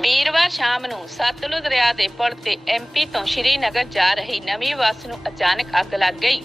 ਵੀਰਵਾਰ ਸ਼ਾਮ ਨੂੰ ਸਤਲੁਜ ਦਰਿਆ ਦੇ ਪੁਲ ਤੇ ਐਮਪੀ ਤੋਂ ਸ਼੍ਰੀਨਗਰ ਜਾ ਰਹੀ ਨਵੀਂ ਬੱਸ ਨੂੰ ਅਚਾਨਕ ਅੱਗ ਲੱਗ ਗਈ।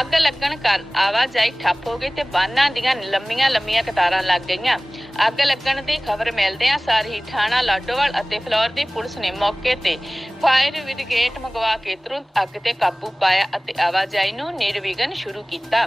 ਅੱਗ ਲੱਗਣ ਕਾਰਨ ਆਵਾਜਾਈ ਠੱਪ ਹੋ ਗਈ ਤੇ ਵਾਹਨਾਂ ਦੀਆਂ ਲੰਮੀਆਂ ਲੰਮੀਆਂ ਕਤਾਰਾਂ ਲੱਗ ਗਈਆਂ। ਅੱਗ ਲੱਗਣ ਦੀ ਖਬਰ ਮਿਲਦਿਆਂ ਸਾਰ ਹੀ ਥਾਣਾ ਲਾਡੋਵਾਲ ਅਤੇ ਫਲੋਰ ਦੀ ਪੁਲਿਸ ਨੇ ਮੌਕੇ ਤੇ ਫਾਇਰ ਬ੍ਰਿਗੇਡ ਮੰਗਵਾ ਕੇ ਤੁਰੰਤ ਅੱਗ ਤੇ ਕਾਬੂ ਪਾਇਆ ਅਤੇ ਆਵਾਜਾਈ ਨੂੰ ਨਿਰਵਿਘਨ ਸ਼ੁਰੂ ਕੀਤਾ।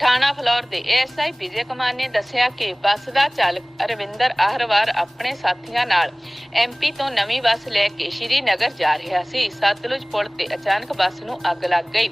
ਥਾਣਾ ਫਲੋਰ ਦੇ ਏਐਸਆਈ ਵਿਜੇ ਕੁਮਾਰ ਨੇ ਦੱਸਿਆ ਕਿ ਬੱਸ ਦਾ ਚਾਲਕ ਅਰਵਿੰਦਰ ਆਹਰਵਾਰ ਆਪਣੇ ਸਾਥੀਆਂ ਨਾਲ ਐਮਪੀ ਤੋਂ ਨਵੀਂ ਬੱਸ ਲੈ ਕੇ ਸ਼੍ਰੀਨਗਰ ਜਾ ਰਿਹਾ ਸੀ। ਸਤਲੁਜ ਪੁਲ ਤੇ ਅਚਾਨਕ ਬੱਸ ਨੂੰ ਅੱਗ ਲੱਗ ਗਈ।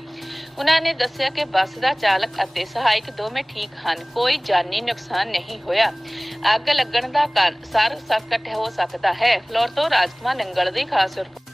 ਉਹਨਾਂ ਨੇ ਦੱਸਿਆ ਕਿ ਬੱਸ ਦਾ ਚਾਲਕ ਅਤੇ ਸਹਾਇਕ ਦੋਵੇਂ ਠੀਕ ਹਨ। ਕੋਈ ਜਾਨੀ ਨੁਕਸਾਨ ਨਹੀਂ ਹੋਇਆ। ਅੱਗ ਲੱਗਣ ਦਾ ਕਾਰਨ ਸਰ ਸਕਟ ਹੋ ਸਕਦਾ ਹੈ। ਫਲੋਰ ਤੋਂ ਰਾਜਕੁਮਾਰ ਨੰਗਲ ਦੀ ਖਾਸ ਰਿਪੋਰਟ।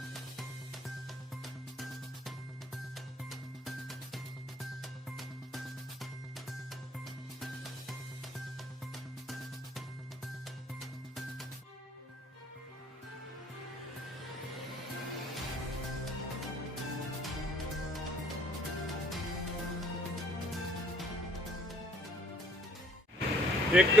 ਇੱਕ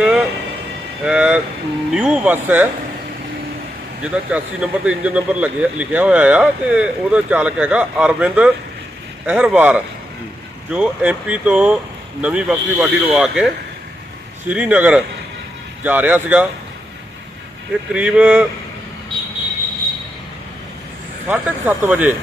ਨਿਊ ਬੱਸ ਹੈ, ਜਿਹਦਾ 84 ਨੰਬਰ ਤੇ ਇੰਜਨ ਨੰਬਰ ਲੱਗਿਆ ਲਿਖਿਆ ਹੋਇਆ ਆ, ਤੇ ਉਹਦਾ ਚਾਲਕ ਹੈਗਾ ਅਰਵਿੰਦ ਅਹਿਰਵਾਰ, ਜੋ ਐਮਪੀ ਤੋਂ ਨਵੀਂ ਬੱਸ ਦੀ ਵਾਡੀ ਲਵਾ ਕੇ ਸ੍ਰੀਨਗਰ ਜਾ ਰਿਹਾ ਸੀਗਾ। ਇਹ ਕਰੀਬ 7:30 ਵਜੇ,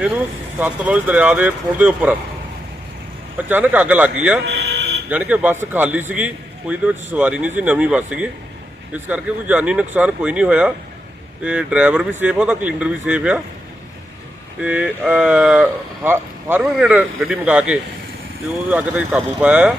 ਇਹਨੂੰ ਸਤਲੁਜ ਦਰਿਆ ਦੇ ਪੁਲ ਦੇ ਉੱਪਰ ਅਚਾਨਕ ਅੱਗ ਲੱਗ ਗਈ ਆ, ਜਾਣੀ ਕਿ ਬੱਸ ਖਾਲੀ ਸੀਗੀ। ਕੋਈ ਇਹਦੇ ਵਿੱਚ ਸਵਾਰੀ ਨਹੀਂ ਸੀ, ਨਵੀਂ ਬੱਸ ਸੀਗੀ। ਇਸ ਕਰਕੇ ਕੋਈ ਜਾਨੀ ਨੁਕਸਾਨ ਕੋਈ ਨਹੀਂ ਹੋਇਆ। ਤੇ ਡਰਾਈਵਰ ਵੀ ਸੇਫ ਆ, ਉਹਦਾ ਕਲੀਨਰ ਵੀ ਸੇਫ ਆ। ਤੇ ਫਾਰਮਰ ਗ੍ਰੇਡ ਗੱਡੀ ਮੰਗਾ ਕੇ ਤੇ ਉਹ ਅੱਗ ਤੇ ਕਾਬੂ ਪਾਇਆ ਆ।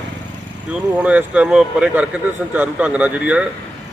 ਤੇ ਉਹਨੂੰ ਹੁਣ ਇਸ ਟਾਈਮ ਪਰੇ ਕਰਕੇ ਤੇ ਸੰਚਾਰੂ ਢੰਗ ਨਾਲ ਜਿਹੜੀ ਆ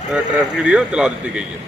ਟ੍ਰੈਫਿਕ ਜਿਹੜੀ ਆ ਚਲਾ ਦਿੱਤੀ ਗਈ ਹੈ